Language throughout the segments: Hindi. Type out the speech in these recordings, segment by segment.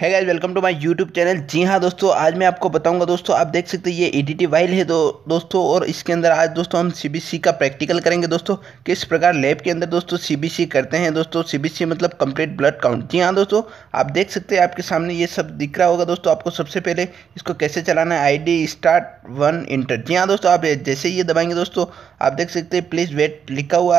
है guys welcome to my YouTube channel जी हाँ दोस्तों, आज मैं आपको बताऊँगा दोस्तों, आप देख सकते हैं ये ई टी वाइल है दो, दोस्तों, और इसके अंदर आज दोस्तों हम सीबीसी का प्रैक्टिकल करेंगे दोस्तों किस प्रकार लैब के अंदर दोस्तों सीबीसी करते हैं दोस्तों सीबीसी मतलब कंप्लीट ब्लड काउंट जी हाँ दोस्तों, आप देख सकते हैं आपके सामने ये सब दिख रहा होगा दोस्तों, आपको सबसे पहले इसको कैसे चलाना है आईडी स्टार्ट वन इंटर जी हाँ दोस्तों, आप जैसे ये दबाएँगे दोस्तों, आप देख सकते हैं प्लीज़ वेट लिखा हुआ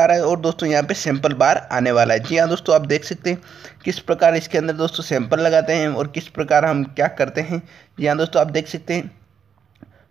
आ रहा है और दोस्तों यहाँ पे सैंपल बार आने वाला है। जी हाँ दोस्तों, आप देख सकते हैं किस प्रकार इसके अंदर दोस्तों सैंपल लगाते हैं और किस प्रकार हम क्या करते हैं। जी हाँ दोस्तों, आप देख सकते हैं,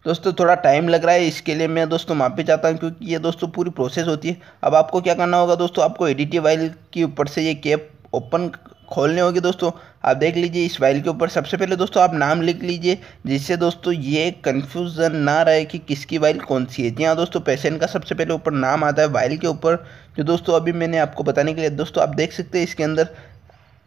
दोस्तों थोड़ा टाइम लग रहा है, इसके लिए मैं दोस्तों माफ़ी चाहता हूँ क्योंकि ये दोस्तों पूरी प्रोसेस होती है। अब आपको क्या करना होगा दोस्तों, आपको एडिटी वाइल के ऊपर से ये कैप ओपन खोलने होगी दोस्तों। आप देख लीजिए इस वाइल के ऊपर। सबसे पहले दोस्तों आप नाम लिख लीजिए, जिससे दोस्तों ये कन्फ्यूज़न ना रहे कि किसकी वाइल कौन सी है। जी हाँ दोस्तों पेशेंट का सबसे पहले ऊपर नाम आता है वाइल के ऊपर, जो दोस्तों अभी मैंने आपको बताने के लिए, दोस्तों आप देख सकते हैं इसके अंदर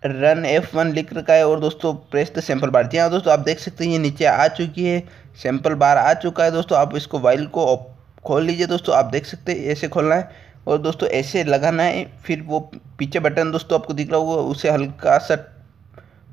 रन एफ़ वन लिख रखा है और दोस्तों प्रेस द सैंपल बार जी हाँ दोस्तों, आप देख सकते हैं ये नीचे आ चुकी है सैंपल बार आ चुका है दोस्तों। आप इसको वाइल को खोल लीजिए दोस्तों, आप देख सकते हैं ऐसे खोलना है। और दोस्तों, ऐसे लगाना है, फिर वो पीछे बटन दोस्तों आपको दिख रहा होगा, उसे हल्का सा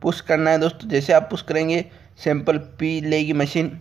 पुश करना है दोस्तों। जैसे आप पुश करेंगे, सैंपल पी लेगी मशीन।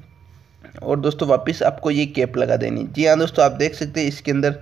और दोस्तों, वापस आपको ये कैप लगा देनी। जी हाँ दोस्तों, आप देख सकते हैं, इसके अंदर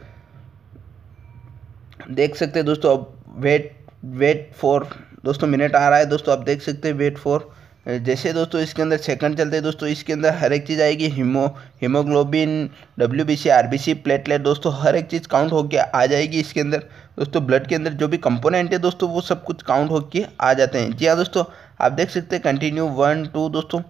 देख सकते हैं दोस्तों, अब वेट वेट फॉर, दोस्तों, मिनट आ रहा है दोस्तों, आप देख सकते हैं, वेट फॉर जैसे दोस्तों इसके अंदर सेकंड चलते हैं, दोस्तों इसके अंदर हर एक चीज़ आएगी haemo haemoglobin W B C R B C platelet दोस्तों हर एक चीज़ काउंट होकर आ जाएगी इसके अंदर। दोस्तों ब्लड के अंदर जो भी कंपोनेंट है, दोस्तों वो सब कुछ काउंट होकर आ जाते हैं। जी हाँ दोस्तों, आप देख सकते हैं कंटिन्यू वन टू दोस्तों।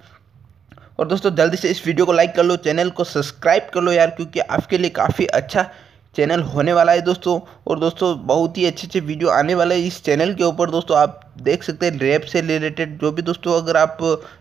और दोस्तों जल्दी से इस वीडियो को लाइक कर लो चैनल को सब्सक्राइब कर लो यार, क्योंकि आपके लिए काफ़ी अच्छा चैनल होने वाला है दोस्तों। और दोस्तों, बहुत ही अच्छे अच्छे वीडियो आने वाले हैं इस चैनल के ऊपर। दोस्तों, आप देख सकते हैं रैप से रिलेटेड जो भी दोस्तों, अगर आप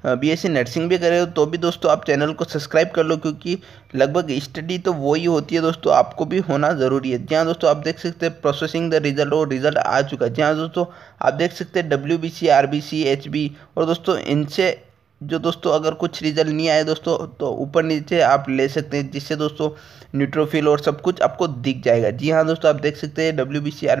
बीएससी नर्सिंग भी करें तो भी दोस्तों, आप चैनल को सब्सक्राइब कर लो, क्योंकि लगभग स्टडी तो वही होती है दोस्तों, आपको भी होना ज़रूरी है। जहाँ दोस्तों, आप देख सकते हैं प्रोसेसिंग द रिज़ल्ट और रिज़ल्ट आ चुका है। जहाँ दोस्तों, आप देख सकते हैं W B C R B C H B और दोस्तों, इनसे जो दोस्तों अगर कुछ रिज़ल्ट नहीं आए दोस्तों तो ऊपर नीचे आप ले सकते हैं, जिससे दोस्तों न्यूट्रोफिल और सब कुछ आपको दिख जाएगा। जी हाँ दोस्तों, आप देख सकते हैं W B C R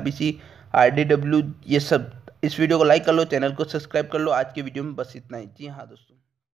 B C R D W ये सब। इस वीडियो को लाइक कर लो, चैनल को सब्सक्राइब कर लो। आज के वीडियो में बस इतना ही। जी हाँ दोस्तों।